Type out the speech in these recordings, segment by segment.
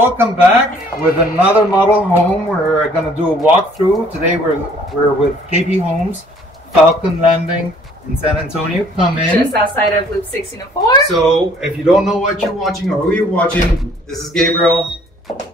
welcome back with another model home. We're gonna do a walkthrough. Today we're we're with KB Homes, Falcon Landing in San Antonio. Come in. Just outside of Loop 16 and 4. So if you don't know what you're watching or who you're watching, this is Gabriel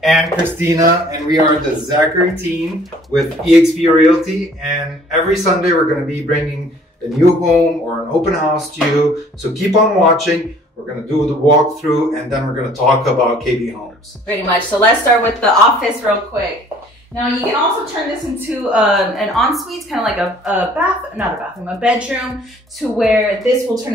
and Kristina, and we are the Zachary team with eXp Realty. And every Sunday we're gonna be bringing a new home or an open house to you. So keep on watching. We're gonna do the walkthrough and then we're gonna talk about KB Homes. Pretty much. So let's start with the office real quick. Now you can also turn this into uh, an ensuite, kind of like a, a, bath, not a bathroom, a bedroom, to where this will turn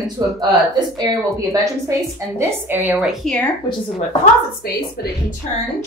into a, uh, this area will be a bedroom space, and this area right here, which is a closet space, but it can turn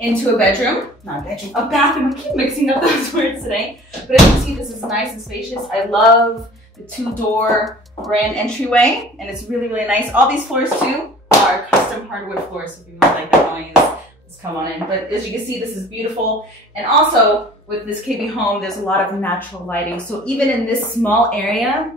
into a bedroom, not a bedroom, a bathroom. I keep mixing up those words today. But as you can see, this is nice and spacious. I love the two door grand entryway and it's really, really nice. All these floors too are custom hardwood floors. So if you want like that noise, just come on in. But as you can see, this is beautiful. And also with this KB home, there's a lot of natural lighting. So even in this small area,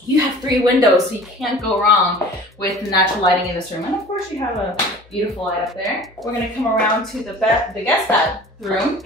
you have three windows, so you can't go wrong with the natural lighting in this room. And of course, you have a beautiful light up there. We're gonna come around to the, the guest bathroom.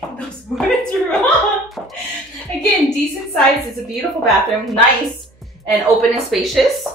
Those words wrong. Again, decent size. It's a beautiful bathroom, nice and open and spacious.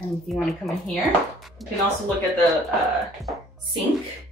And if you want to come in here, you can also look at the uh, sink.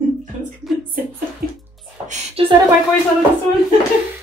I was gonna say something. Just out of my voice on this one.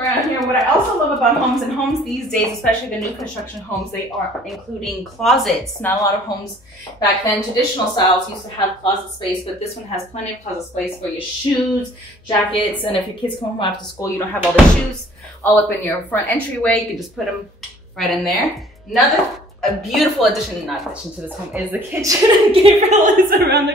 Around here. What I also love about homes and homes these days, especially the new construction homes, they are including closets. Not a lot of homes back then, traditional styles used to have closet space, but this one has plenty of closet space for your shoes, jackets, and if your kids come home after school, you don't have all the shoes all up in your front entryway. You can just put them right in there. Another a beautiful addition, not addition to this home, is the kitchen, Gabriel is around the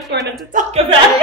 corner to talk about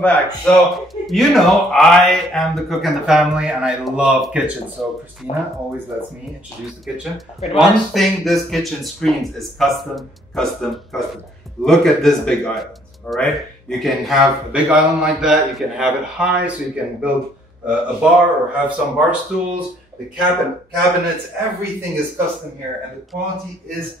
welcome back. So, you know, I am the cook in the family, and I love kitchen. So, Kristina always lets me introduce the kitchen. One much. thing this kitchen screams is custom, custom, custom. Look at this big island, all right? You can have a big island like that. You can have it high, so you can build uh, a bar or have some bar stools the cabinet, cabinets, everything is custom here and the quality is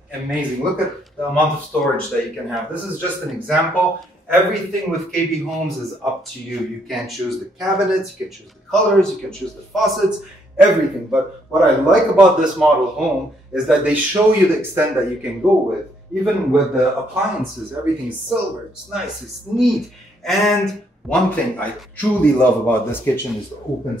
amazing. Look at the amount of storage that you can have. This is just an example. Everything with KB Homes is up to you. You can choose the cabinets, you can choose the colors, you can choose the faucets, everything. But what I like about this model home is that they show you the extent that you can go with. Even with the appliances, everything's silver, it's nice, it's neat. And one thing I truly love about this kitchen is the open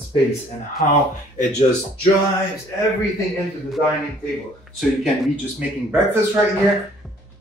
space and how it just drives everything into the dining table. So you can be just making breakfast right here,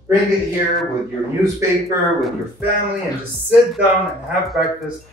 bring it here with your newspaper, with your family, and just sit down and have breakfast.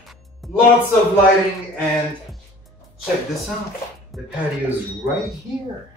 Lots of lighting and check this out. The patio is right here.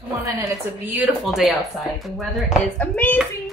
Come on in and it's a beautiful day outside. The weather is amazing.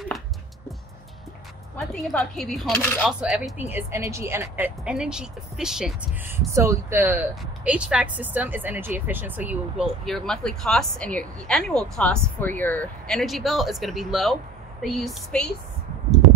One thing about KB Homes is also everything is energy and uh, energy efficient. So the HVAC system is energy efficient. So you will your monthly costs and your annual cost for your energy bill is going to be low. They use space, they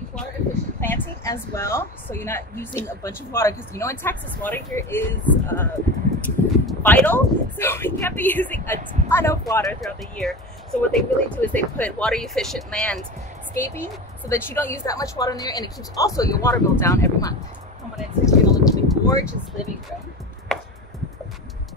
use water efficient planting as well. So you're not using a bunch of water because you know in Texas water here is uh, vital. So we can't be using a ton of water throughout the year. So what they really do is they put water efficient so that you don't use that much water in there and it keeps also your water bill down every month. Come on in, you're gonna look at the gorgeous living room.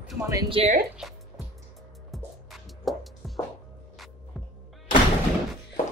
Come on in, Jared.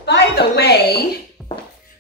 By the way,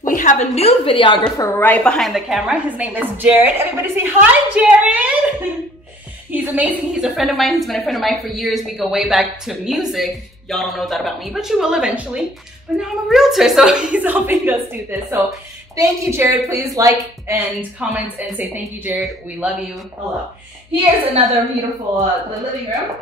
we have a new videographer right behind the camera. His name is Jared. Everybody say hi, Jared. He's amazing. He's a friend of mine. He's been a friend of mine for years. We go way back to music. Y'all don't know that about me, but you will eventually. But now I'm a realtor, so he's helping us do this. So thank you, Jared. Please like and comment and say thank you, Jared. We love you. Hello. Here's another beautiful uh, living room.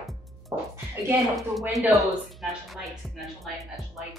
Again, the windows, natural light, natural light, natural light.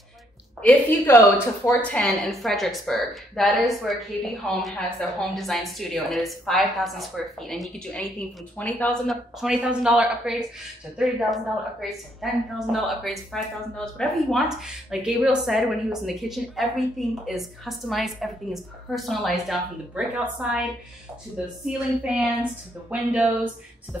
If you go to 410 in Fredericksburg, that is where KB Home has their home design studio, and it is 5,000 square feet. And you could do anything from $20,000 $20, upgrades to $30,000 upgrades to $10,000 upgrades, $5,000, whatever you want. Like Gabriel said when he was in the kitchen, everything is customized, everything is personalized down from the brick outside to the ceiling fans to the windows to the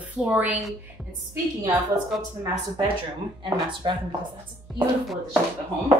flooring. And speaking of, let's go up to the master bedroom and master bathroom because that's a beautiful addition to the home.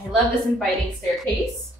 I love this inviting staircase.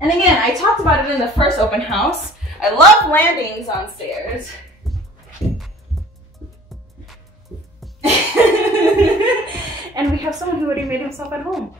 And again, I talked about it in the first open house. I love landings on stairs. and we have someone who already made himself at home.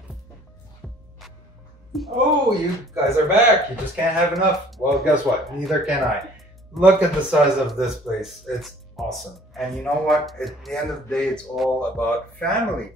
Oh, you guys are back. You just can't have enough. Well, guess what? Neither can I. Look at the size of this place. It's awesome. And you know what? At the end of the day, it's all about family.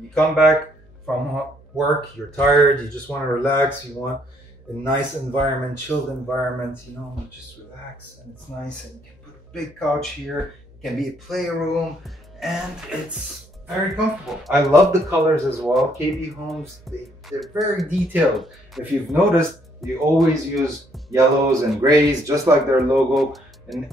You come back from work, you're tired, you just want to relax, you want a nice environment, chilled environment, you know, just relax and it's nice and you can put a big couch here, it can be a playroom and it's very comfortable. I love the colors as well. KB Homes, they, they're very detailed. If you've noticed, they always use yellows and grays, just like their logo and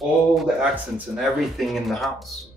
all the accents and everything in the house.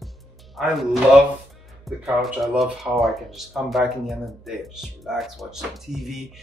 I love the couch. I love how I can just come back in the end of the day, just relax, watch some TV,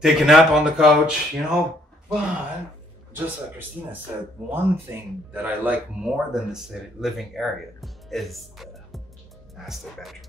take a nap on the couch, you know. But just like Kristina said, one thing that I like more than the living area is the master bedroom.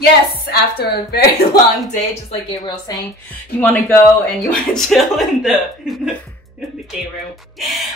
Yes, after a very long day, just like Gabriel saying, you want to go and you want to chill in the, in the the gay room.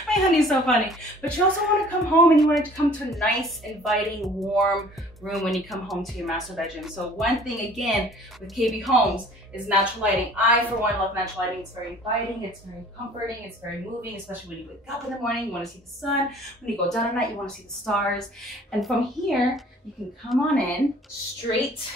My honey's so funny. But you also want to come home and you want to come to a nice, inviting, warm room when you come home to your master bedroom. So one thing again with KB Homes is natural lighting. I, for one, love natural lighting. It's very inviting, it's very comforting, it's very moving, especially when you wake up in the morning, you want to see the sun. When you go down at night, you want to see the stars. And from here, you can come on in straight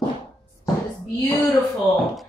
to this beautiful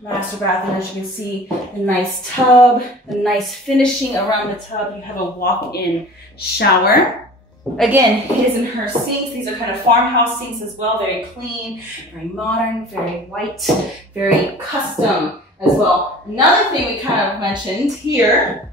master bath. And As you can see, a nice tub, a nice finishing around the tub. You have a walk-in shower. Again, his and her sinks. These are kind of farmhouse sinks as well. Very clean, very modern, very white, very custom as well. Another thing we kind of mentioned here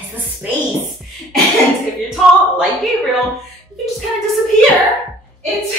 is the space. And if you're tall, like Gabriel, you can just kind of disappear into,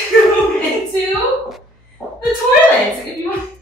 into the toilet if you want.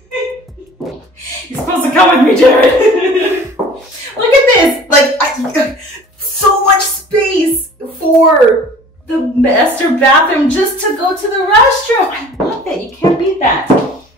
You're supposed to come with me, Jared. Look at this. Like, I, so much space for the master bathroom just to go to the restroom. I love it. You can't beat that.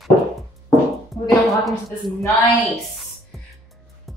We're gonna walk into this nice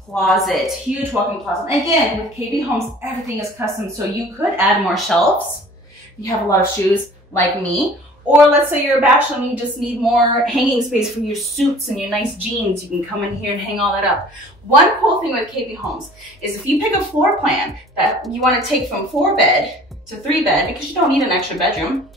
closet, huge walk-in closet. Again, with KB Homes, everything is custom. So you could add more shelves. You have a lot of shoes like me, or let's say you're a bachelor and you just need more hanging space for your suits and your nice jeans. You can come in here and hang all that up. One cool thing with KB Homes is if you pick a floor plan that you want to take from four bed to three bed, because you don't need an extra bedroom,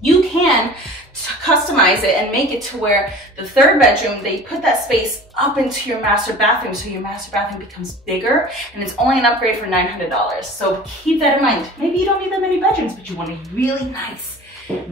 you can customize it and make it to where the third bedroom, they put that space up into your master bathroom so your master bathroom becomes bigger and it's only an upgrade for $900. So keep that in mind. Maybe you don't need that many bedrooms, but you want a really nice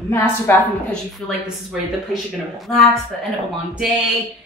master bathroom because you feel like this is where the place you're gonna relax, the end of a long day.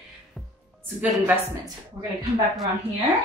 It's a good investment. We're gonna come back around here.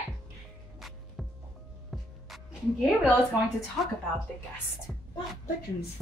And Gabriel is going to talk about the guest oh, bedrooms.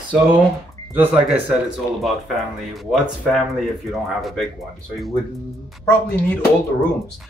So, just like I said, it's all about family. What's family if you don't have a big one? So you would probably need all the rooms.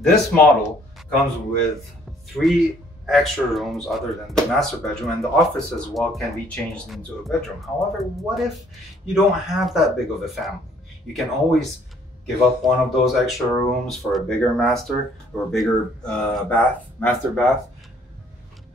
This model comes with three extra rooms other than the master bedroom and the office as well can be changed into a bedroom. However, what if you don't have that big of a family? You can always give up one of those extra rooms for a bigger master or bigger uh, bath, master bath.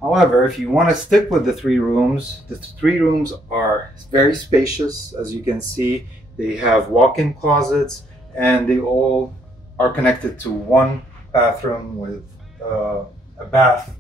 However, if you want to stick with the three rooms, the three rooms are very spacious. As you can see, they have walk-in closets and they all are connected to one bathroom with uh, a bath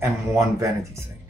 and one vanity sink.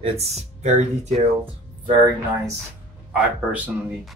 It's very detailed, very nice. I personally,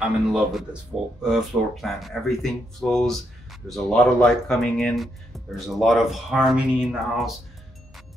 I'm in love with this uh, floor plan. Everything flows. There's a lot of light coming in. There's a lot of harmony in the house.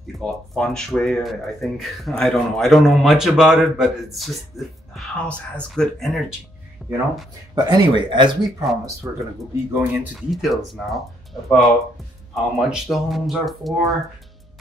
You call it feng shui, I think. I don't know. I don't know much about it, but it's just the house has good energy. you know. But anyway, as we promised, we're going to be going into details now about how much the homes are for,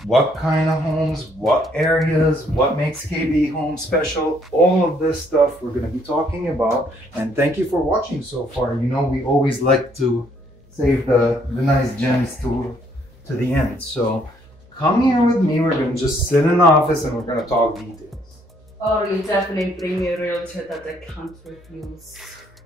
what kind of homes, what areas, what makes KB Home special, all of this stuff we're going to be talking about. And thank you for watching so far. You know, we always like to save the, the nice gems to, to the end. So come here with me. We're going to just sit in the office and we're going to talk details. Oh, you definitely bring me a realtor that I can't refuse.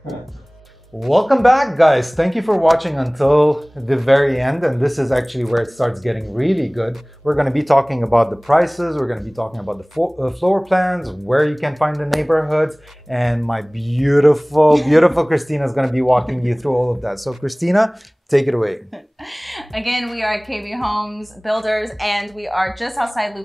Welcome back guys. Thank you for watching until the very end and this is actually where it starts getting really good. We're going to be talking about the prices, we're going to be talking about the fo uh, floor plans, where you can find the neighborhoods and my beautiful, beautiful Kristina is going to be walking you through all of that. So Kristina, take it away. Again, we are at KB Homes Builders and we are just outside Loop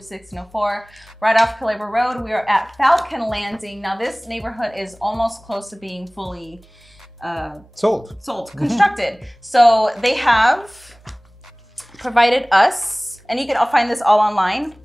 1604, right off Culebra Road. We are at Falcon Landing. Now this neighborhood is almost close to being fully uh, sold. Sold, constructed. so they have provided us, and you can all find this all online,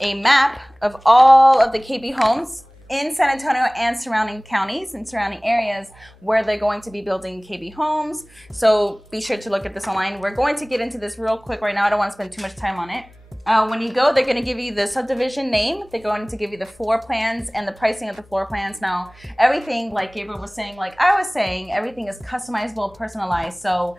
a map of all of the KB homes in San Antonio and surrounding counties and surrounding areas where they're going to be building KB homes. So be sure to look at this online. We're going to get into this real quick right now. I don't want to spend too much time on it. Uh, when you go, they're going to give you the subdivision name. They're going to give you the floor plans and the pricing of the floor plans. Now, everything, like Gabriel was saying, like I was saying, everything is customizable, personalized. So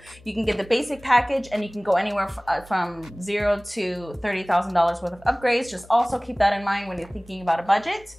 you can get the basic package and you can go anywhere uh, from zero to $30,000 worth of upgrades. Just also keep that in mind when you're thinking about a budget.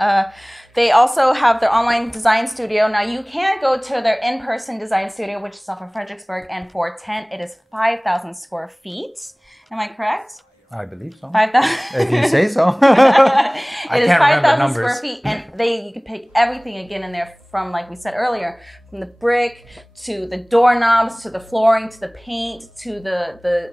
Uh, they also have their online design studio. Now you can go to their in-person design studio, which is off of Fredericksburg and 410. It is 5,000 square feet. Am I correct? I believe so. 5,000. if you say so. it is 5,000 square feet and they, you can pick everything again in there from, like we said earlier, from the brick to the doorknobs, to the flooring, to the paint, to the, the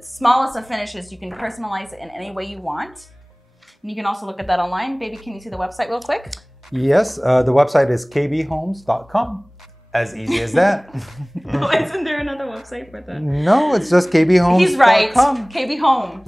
smallest of finishes. You can personalize it in any way you want. And you can also look at that online. Baby, can you see the website real quick? Yes, uh, the website is kbhomes.com. As easy as that. oh, isn't there another website for that? No, it's just kbhomes.com. He's right. kbhome.com.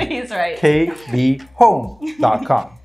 He's right. kbhome.com.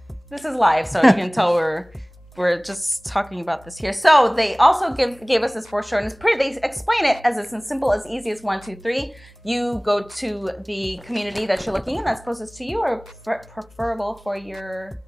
this is live, so you can tell we're we're just talking about this here. So they also give gave us this brochure, and it's pretty. They explain it as it's as simple as easy as one, two, three. You go to the community that you're looking in that's closest to you, or preferable for your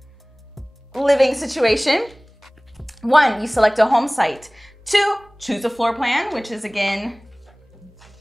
living situation. One, you select a home site. Two, choose a floor plan, which is again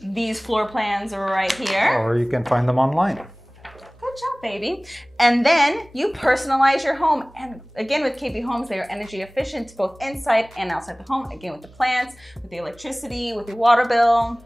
these floor plans are right here. Or you can find them online Good job, baby. And then you personalize your home. And again, with KB Homes, they are energy efficient both inside and outside the home. Again, with the plants, with the electricity, with the water bill.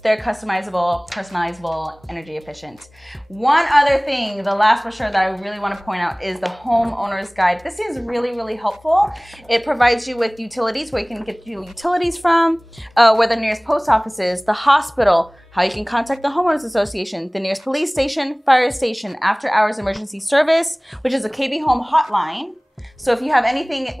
They're customizable, personalizable, energy efficient. One other thing, the last brochure that I really want to point out is the homeowner's guide. This is really, really helpful. It provides you with utilities where you can get your utilities from, uh, where the nearest post office is, the hospital, how you can contact the homeowners association, the nearest police station, fire station, after hours emergency service, which is a KB home hotline. So if you have anything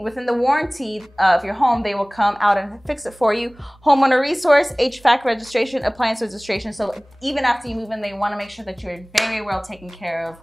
within the warranty uh, of your home, they will come out and fix it for you. Homeowner resource, HVAC registration, appliance registration. So even after you move in, they want to make sure that you're very well taken care of.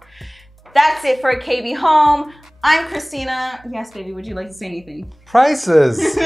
That's it for KB Home. I'm Kristina. Yes, baby, would you like to say anything? Prices.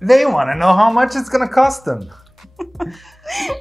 they want to know how much it's going to cost them.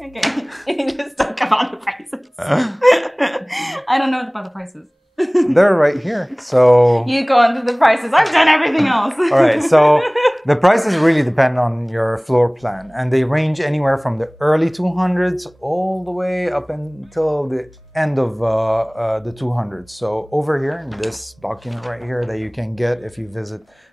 okay, you just talk about the prices. I don't know about the prices. They're right here. So you go into the prices. I've done everything else. All right. So the prices really depend on your floor plan, and they range anywhere from the early 200s all the way up until the end of uh, uh, the 200s. So over here in this document right here that you can get if you visit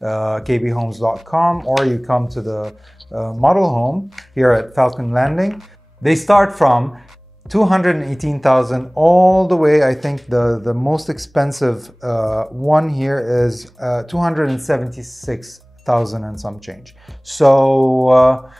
uh, kbhomes.com or you come to the uh, model home here at Falcon Landing. They start from 218,000 all the way. I think the, the most expensive uh, one here is uh, 276,000 and some change. So uh,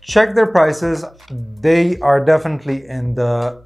check their prices. They are definitely in the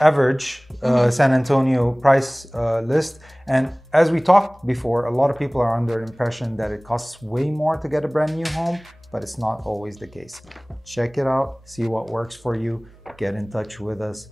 average uh, mm-hmm. San Antonio price uh, list. And as we talked before, a lot of people are under the impression that it costs way more to get a brand new home, but it's not always the case. Check it out, see what works for you, get in touch with us.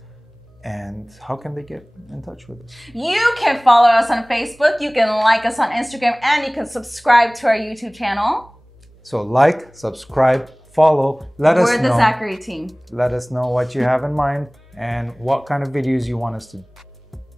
And how can they get in touch with us? You can follow us on Facebook, you can like us on Instagram, and you can subscribe to our YouTube channel. So like, subscribe, follow. Let We're us the know. Zachary team. Let us know what you have in mind and what kind of videos you want us to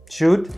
shoot.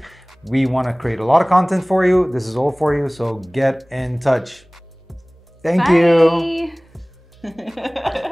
We want to create a lot of content for you. This is all for you. So get in touch. Thank you. Bye.